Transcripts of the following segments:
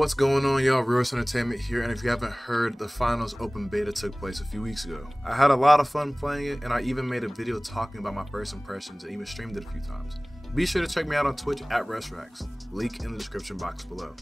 What's going on, y'all? Russ Entertainment here, and if you haven't heard, the finals open beta took place a few weeks ago. I had a lot of fun playing it, and I even made a video talking about my first impressions and even streamed it a few times. Be sure to check me out on Twitch at RussRacks, link in the description box below.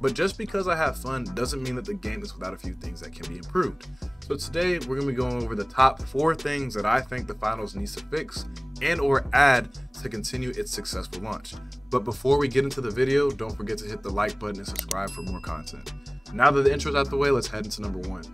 But just because I have fun doesn't mean that the game is without a few things that can be improved. So today we're going to be going over the top four things that I think the finals needs to fix and or add to continue its successful launch. But before we get into the video, don't forget to hit the like button and subscribe for more content. Now that the intro's out the way, let's head into number one.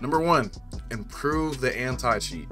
Number one, improve the anti-cheat.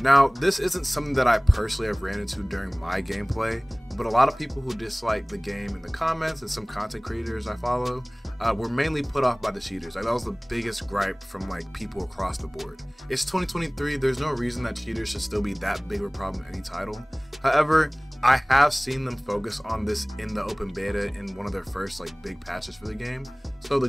Now, this isn't something that I personally have ran into during my gameplay, but a lot of people who dislike the game in the comments and some content creators I follow uh, were mainly put off by the cheaters. Like that was the biggest gripe from like people across the board. It's 2023. There's no reason that cheaters should still be that big of a problem in any title. However, I have seen them focus on this in the open beta in one of their first like big patches for the game. So the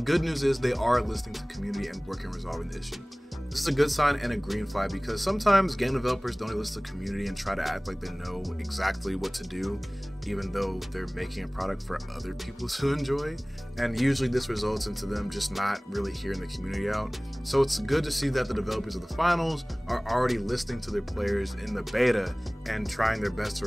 good news is they are listening to community and working resolving the issue. This is a good sign and a green flag because sometimes game developers don't listen to the community and try to act like they know exactly what to do, even though they're making a product for other people to enjoy. And usually this results into them just not really hearing the community out. So it's good to see that the developers of the finals are already listening to their players in the beta and trying their best to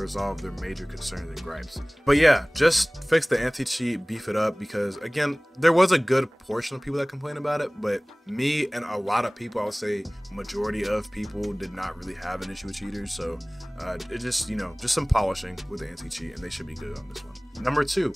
resolve their major concerns and gripes. But yeah, just fix the anti-cheat, beef it up because again, there was a good portion of people that complained about it, but me and a lot of people I was say majority of people did not really have an issue with cheaters. So uh, it just, you know, just some polishing with the anti-cheat and they should be good on this one. Number two,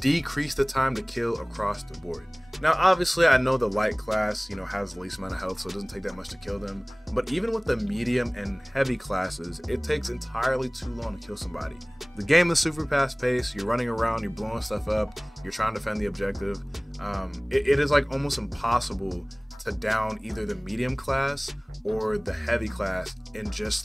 decrease the time to kill across the board. Now, obviously, I know the light class, you know, has the least amount of health, so it doesn't take that much to kill them. But even with the medium and heavy classes, it takes entirely too long to kill somebody. The game is super fast paced. You're running around, you're blowing stuff up, you're trying to defend the objective. Um, it, it is like almost impossible to down either the medium class or the heavy class in just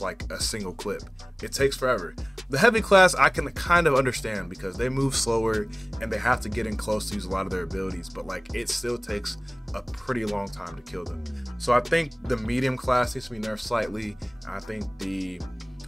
like a single clip. It takes forever. The heavy class I can kind of understand because they move slower and they have to get in close to use a lot of their abilities, but like it still takes a pretty long time to kill them. So I think the medium class needs to be nerfed slightly. I think the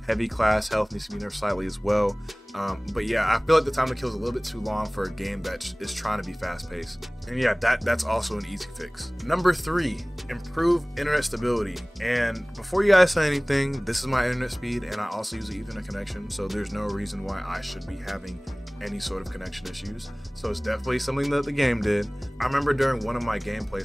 heavy class health needs to be nerfed slightly as well. Um, but yeah, I feel like the time to kill is a little bit too long for a game that is trying to be fast paced. And yeah, that that's also an easy fix. Number three, improve internet stability. And before you guys say anything, this is my internet speed, and I also use an Ethernet connection, so there's no reason why I should be having any sort of connection issues. So it's definitely something that the game did. I remember during one of my gameplay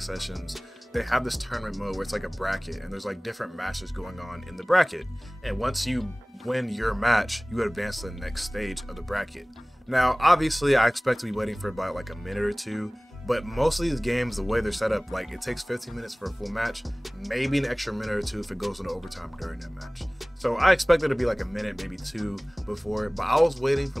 sessions, they have this tournament mode where it's like a bracket and there's like different matches going on in the bracket. And once you win your match, you advance to the next stage of the bracket. Now, obviously, I expect to be waiting for about like a minute or two, but most of these games, the way they're set up, like it takes 15 minutes for a full match, maybe an extra minute or two if it goes into overtime during that match. So I expected it to be like a minute, maybe two before, but I was waiting for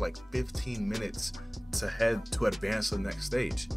like 15 minutes to head to advance to the next stage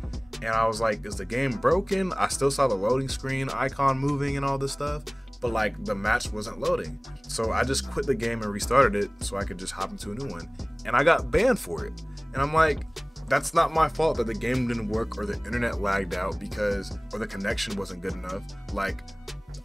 and I was like, is the game broken? I still saw the loading screen icon moving and all this stuff, but like the match wasn't loading. So I just quit the game and restarted it so I could just hop into a new one. And I got banned for it. And I'm like, that's not my fault that the game didn't work or the internet lagged out because or the connection wasn't good enough. Like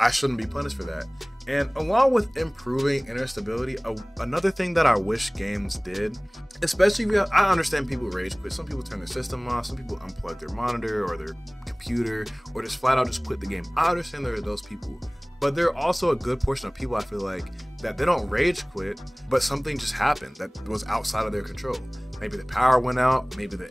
I shouldn't be punished for that. And along with improving inner stability, another thing that I wish games did, especially if you I understand people rage quit. Some people turn their system off, some people unplug their monitor or their computer, or just flat out just quit the game. I understand there are those people, but there are also a good portion of people I feel like that they don't rage quit, but something just happened that was outside of their control. Maybe the power went out, maybe the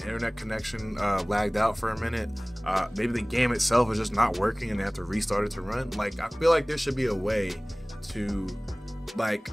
internet connection uh, lagged out for a minute, uh, maybe the game itself is just not working and they have to restart it to run. Like, I feel like there should be a way to, like,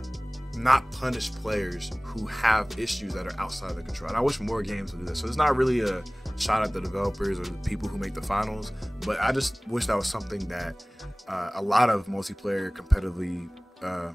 not punish players who have issues that are outside of their control. And I wish more games would do that. So it's not really a shot at the developers or the people who make the finals, but I just wish that was something that uh, a lot of multiplayer competitively uh,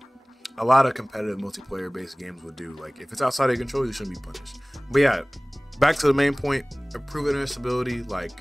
a lot of competitive multiplayer based games would do. Like if it's outside of your control, you shouldn't be punished. But yeah, back to the main point, improve internet stability, like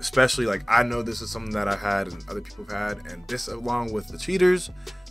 especially like I know this is something that I've had and other people have had, and this along with the cheaters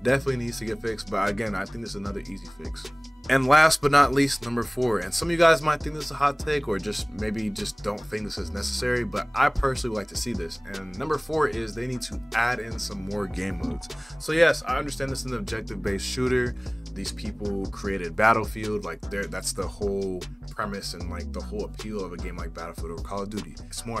definitely needs to get fixed. But again, I think this is another easy fix. And last but not least, number four. And some of you guys might think this is a hot take or just maybe just don't think this is necessary, but I personally like to see this. And number four is they need to add in some more game modes. So yes, I understand this is an objective based shooter. These people created Battlefield, like that's the whole premise and like the whole appeal of a game like Battlefield or Call of Duty. It's more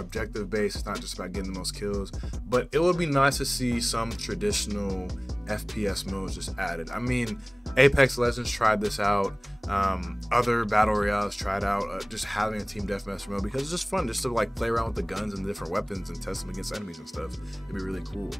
objective based, it's not just about getting the most kills, but it would be nice to see some traditional FPS modes just added. I mean, Apex Legends tried this out. Um, other battle royales tried out uh, just having a team deathmatch mode because it's just fun just to like play around with the guns and the different weapons and test them against enemies and stuff. It'd be really cool.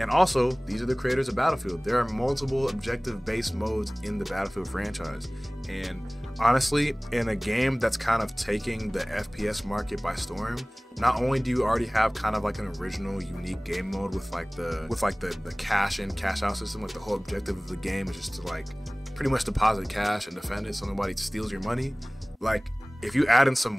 And also, these are the creators of Battlefield. There are multiple objective-based modes in the Battlefield franchise, and honestly, in a game that's kind of taking the FPS market by storm, not only do you already have kind of like an original, unique game mode with like the with like the the cash in, cash out system. Like the whole objective of the game is just to like pretty much deposit cash and defend it so nobody steals your money. Like if you add in some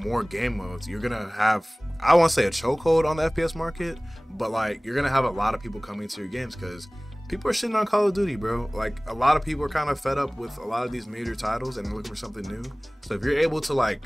more game modes, you're gonna have I won't say a chokehold on the FPS market, but like you're gonna have a lot of people coming to your games because people are shitting on Call of Duty, bro. Like a lot of people are kind of fed up with a lot of these major titles and looking for something new. So if you're able to like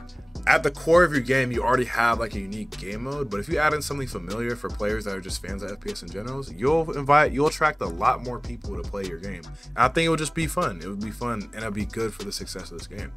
at the core of your game, you already have like a unique game mode. But if you add in something familiar for players that are just fans of FPS in general, you'll invite, you'll attract a lot more people to play your game. And I think it would just be fun. It would be fun and it'd be good for the success of this game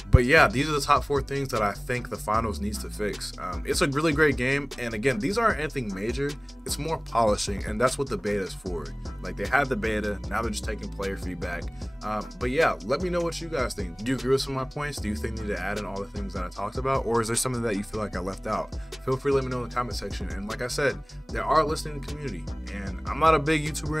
but yeah, these are the top four things that I think the finals needs to fix. Um, it's a really great game, and again, these aren't anything major. It's more polishing, and that's what the beta is for. Like they had the beta, now they're just taking player feedback. Um, but yeah, let me know what you guys think. Do you agree with some of my points? Do you think need to add in all the things that I talked about, or is there something that you feel like I left out? Feel free to let me know in the comment section. And like I said, there are listening community, and I'm not a big YouTuber or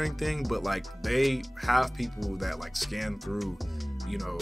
anything, but like they have people that like scan through, you know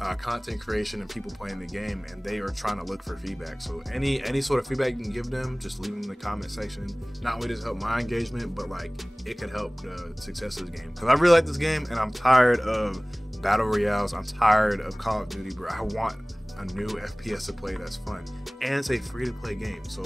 uh, content creation and people playing the game and they are trying to look for feedback. So any any sort of feedback you can give them just leave them in the comment section. Not only does it help my engagement but like it could help the success of this game. Because i really like this game and i'm tired of battle royales. I'm tired of call of duty bro. I want a new fps to play that's fun and it's a free to play game. So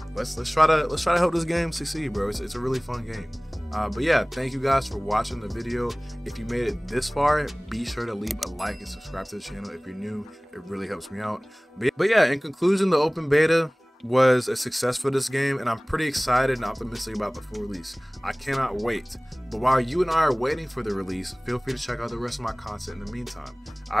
let's let's try to let's try to help this game succeed bro. It's, it's a really fun game uh, but yeah, thank you guys for watching the video. If you made it this far, be sure to leave a like and subscribe to the channel. If you're new, it really helps me out. But, but yeah, in conclusion, the open beta was a success for this game and I'm pretty excited and optimistic about the full release. I cannot wait. But while you and I are waiting for the release, feel free to check out the rest of my content in the meantime. I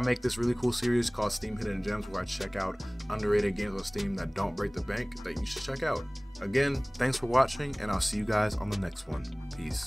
make this really cool series called Steam Hidden Gems where I check out underrated games on Steam that don't break the bank that you should check out. Again, thanks for watching, and I'll see you guys on the next one. Peace.